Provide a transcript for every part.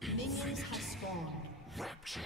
Minions have spawned. Rapture,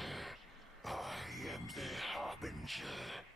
I am the Harbinger.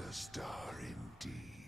a star indeed.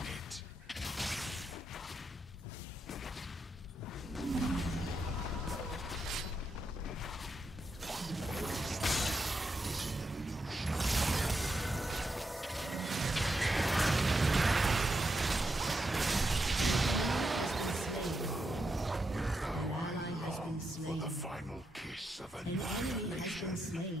slain.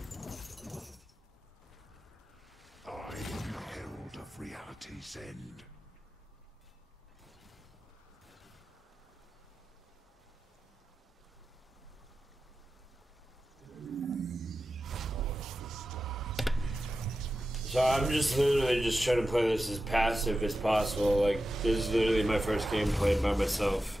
So I'm just literally just trying to play this as passive as possible. Like this is literally my first game played by myself.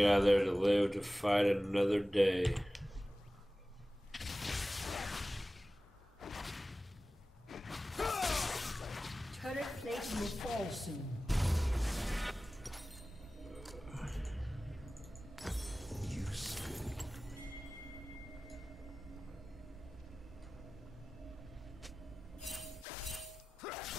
get out of there to live to fight another day.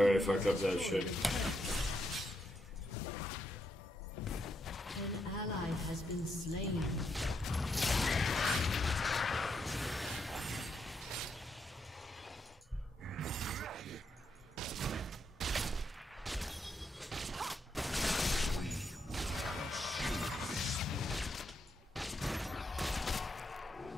Alright, I fucked up that shit.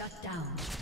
Shut down.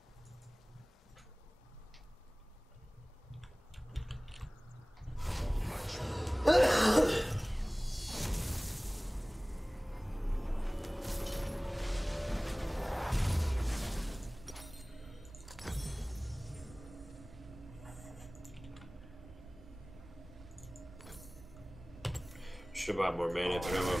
Should buy more mana, but I won't.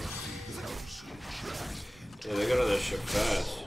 Yeah, they got on that ship fast.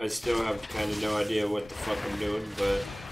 I still have kind of no idea what the fuck I'm doing, but.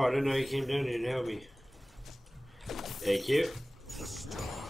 Oh, I didn't know you came down here to help me. Thank you. The star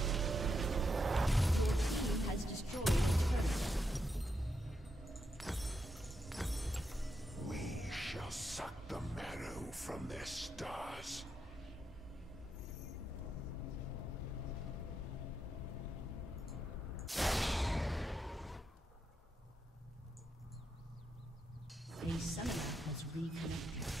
reconnected.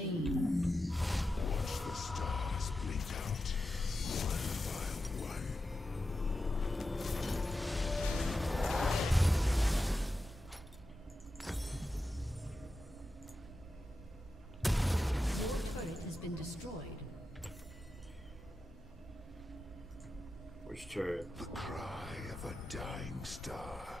Which turret? The cry of a dying star.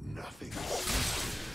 Nothing.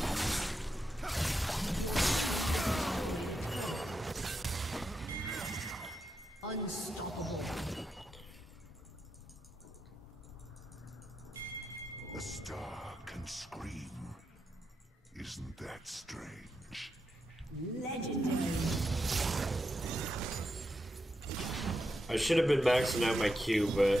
I should have been maxing out my Q, but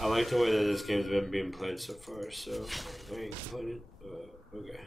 I like the way that this game's been being played so far, so I ain't complaining. Uh, okay.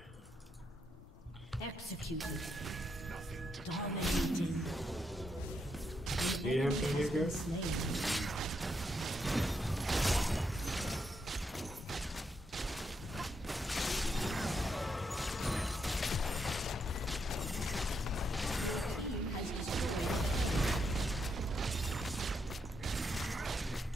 Executed. Nothing to Dominating. Do you have to here, girl?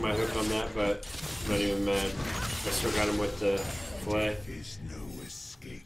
my hook on that, but I'm not even mad. I still got him with the play. There's no escape.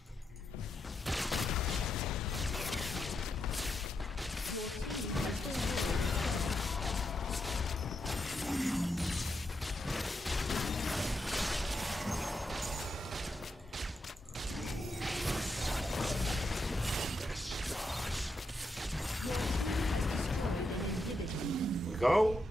Go.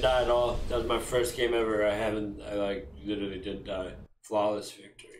Didn't die at all. That was my first game ever. I haven't, I like, literally didn't die. Flawless victory.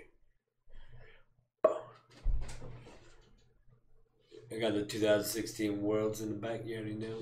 I got the 2016 Worlds in the backyard now.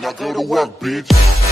Now go to work, bitch.